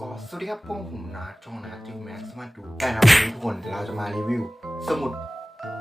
ก็สวัสดีครับพวกผมนะช่องนะจิวแม็กซ์มาดูได้นะครับวันนี้ทุกคนเราจะมารีวิว สมุด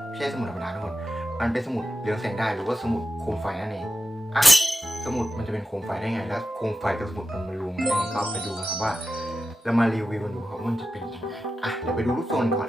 ไม่ใช่สมุดธรรมดาทุกคน มันเป็นสมุดเรืองแสงได้หรือว่าสมุดโคมไฟนั่นเองอะสมุดมันจะเป็นโคมไฟได้ไง แล้วโคมไฟกับสมุดมันมารวมกันได้ไงก็ไปดูนะครับว่าเรามารีวิวกันดูครับว่ามันจะเป็นยังไงอะเดี๋ยวไปดูรูปทรงกันก่อน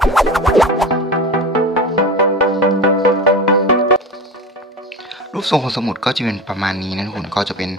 รูปทรงของสมุดก็จะเป็นประมาณนี้นะทุกคนก็จะเป็น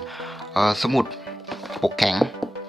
สมุดปกแข็ง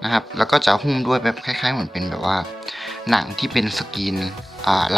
นะครับ แล้วก็จะหุ้มด้วยแบบคล้ายๆเหมือนเป็นแบบว่า หนังที่เป็นสกรีน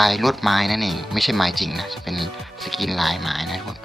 ลายลวดไม้นั่นเองไม่ใช่ไม้จริงนะจะเป็นสกรีนลายไม้นะทุกคน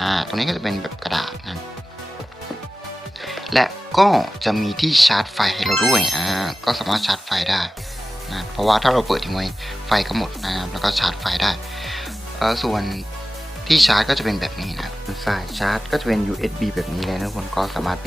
อ่าตรงนี้ก็จะเป็นแบบกระดาษนะและก็จะมีที่ชาร์จไฟให้เราด้วยอ่าก็สามารถชาร์จไฟได้นะเพราะว่าถ้าเราเปิดทิ้งไว้ไฟก็หมดนะครับแล้วก็ชาร์จไฟได้เออส่วนที่ชาร์จก็จะเป็นแบบนี้นะสายชาร์จก็จะเป็น USB แบบนี้เลยนะทุกคนก็สามารถไป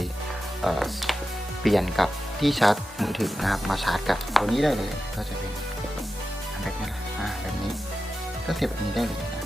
เปลี่ยนกับ ที่ชาร์จมือถือนะครับ มาชาร์จกับตัวนี้ได้เลย ก็จะเป็นอันแบบนี้แหละอ่าแบบนี้ก็เสียบแบบนี้ได้เลยนะ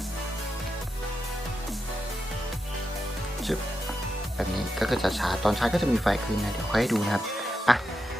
จุดแบบนี้ก็จะชาร์จตอนชาร์จก็จะมีไฟขึ้นนะเดี๋ยวค่อยให้ดูนะครับอะ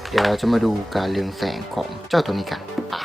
เดี๋ยวเราจะมาดูการเรืองแสงของเจ้าตัวนี้กันไป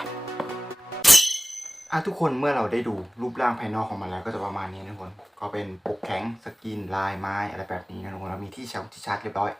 อะทุกคนเมื่อเราได้ดูรูปร่างภายนอกของมันแล้วก็จะประมาณนี้นะทุกคน ก็เป็นปกแข็งสกรีนลายไม้อะไรแบบนี้นะทุกคนแล้วมีที่ชาร์จที่ชาร์จเรียบร้อย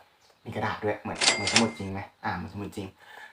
มีกระดาษด้วยเหมือนเหมือนสมุดจริงไหมอ่าเหมือนสมุดจริง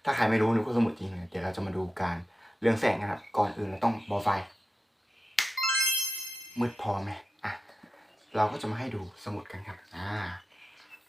ถ้าใครไม่รู้นึกว่าสมุดจริงเลยเดี๋ยวเราจะมาดูการเรื่องแสงกันครับ ก่อนอื่นเราต้องบอไฟ มืดพอไหมอะเราก็จะมาให้ดูสมุดกันครับอ่า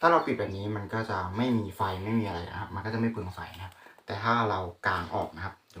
ถ้าเราปิดแบบนี้มันก็จะไม่มีไฟไม่มีอะไรนะครับมันก็จะไม่เปลืองไฟนะครับแต่ถ้าเรากางออกนะครับดู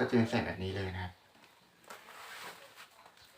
ก็จะเป็นแสงแบบนี้เลยนะครับ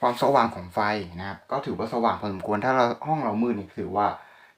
ความสว่างของไฟนะครับ ก็ถือว่าสว่างพอสมควรถ้าเราห้องเรามืดนี่ถือว่า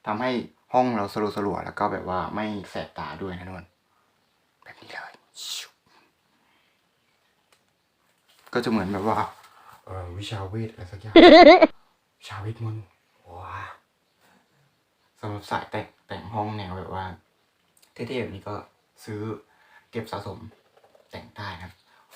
ทำให้ห้องเราสลัวสลัวๆแล้วก็แบบว่าไม่แสบตาด้วยนะนวลแบบนี้เลยก็จะเหมือนแบบว่าเออวิชาเวทอะไรสักอย่างชาเวทมนต์ว้าสำหรับสายแต่งแต่งห้องแนวแบบว่าเท่ๆแบบนี้ก็ซื้อเก็บสะสมแต่งได้นะครับ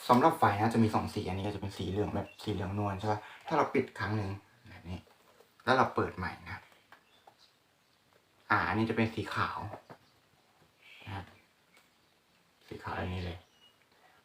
สำหรับไฟนะจะมีสองสีอันนี้ก็จะเป็นสีเหลืองแบบสีเหลืองนวลใช่ป่ะถ้าเราปิดครั้งหนึ่งแบบนี้ แล้วเราเปิดใหม่นะอ่าอันนี้จะเป็นสีขาวนะครับสีขาวอันนี้เลย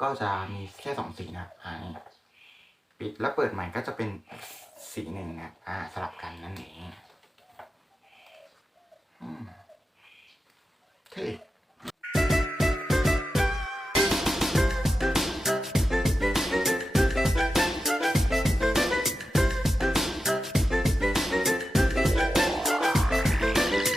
ก็จะมีแค่สองสีนะอ่านี่ปิดแล้วเปิดใหม่ก็จะเป็นสีหนึ่งนะอ่าสลับกันนั่นเองอืมเท่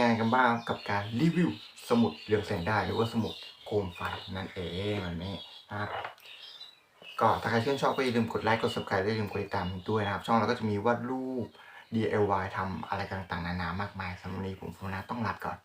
ก็เป็นยังไงกันบ้างกับการรีวิวสมุดเรืองแสงได้หรือว่าสมุดโคมไฟนั่นเองมันนี่นะครับก็ถ้าใครชื่นชอบก็อย่าลืมกดไลค์กด subscribe และอย่าลืมกดติดตามด้วยนะครับ ช่องเราก็จะมีวาดรูป DIY ทำอะไรต่างๆ นานามากมายสำหรับวันนี้ผมฟูนะต้องลาก่อน